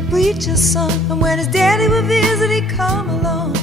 preacher's son. And when his daddy would visit, he'd come along.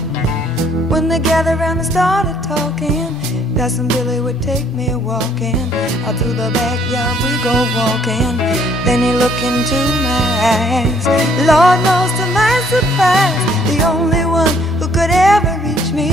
When they gathered around and started talking, Cousin Billy would take me walking. Out through the backyard we go walking. Then he looked into my eyes. Lord knows to my surprise, the only one who could ever reach me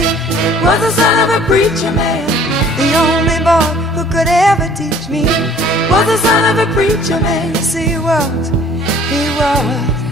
was the son of a preacher man. The only boy who could ever teach me was the son of a preacher man. Yes, he was. He was.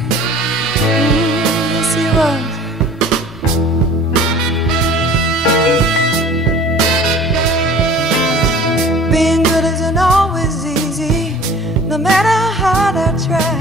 Being good isn't always easy, no matter how hard I try.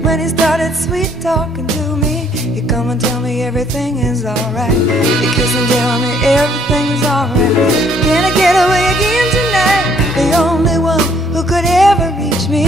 When he started sweet talking to me, he'd come and tell me everything is alright. He'd kiss and tell me everything is alright. Can I get away again tonight? The only one who could ever reach me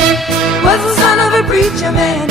was the son of a preacher man.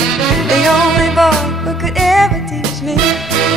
The only boy who could ever teach me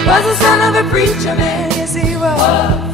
was the son of a preacher man. He. He he. Yes, he was.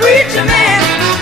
preacher man,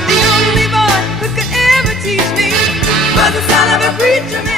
the only boy who could ever teach me was the son of a preacher man.